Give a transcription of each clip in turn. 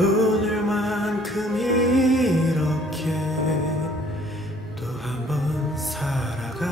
오늘만큼 이렇게 또 한 번 살아가.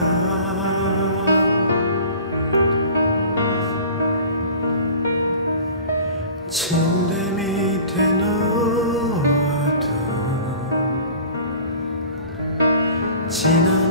침대 밑에 놓아둔 지난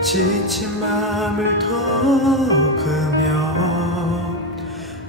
지친 마음을 덮으며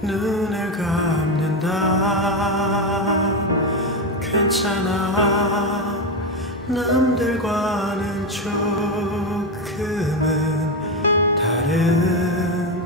눈을 감는다. 괜찮아. 남들과는 조금은 다른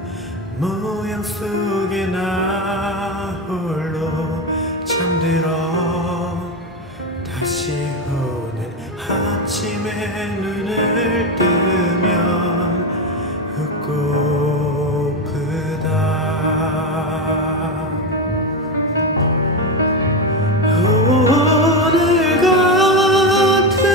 모양 속에 나 홀로 잠들어. 다시 오는 아침에 눈을 뜨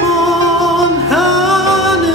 먼 하늘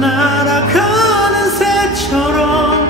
날아가는 새처럼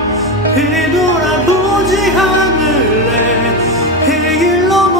뒤돌아보지 않을래? 이길 너머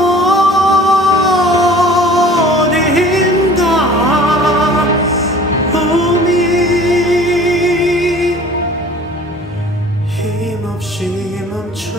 어디인가 봄이 힘없이 멈춰있던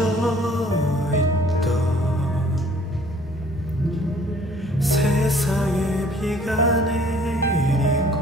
비가 내리고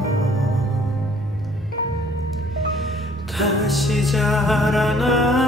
다시 자라나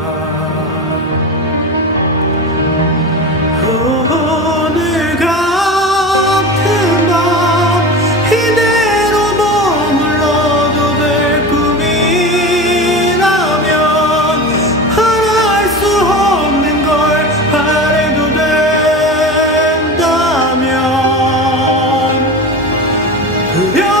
그려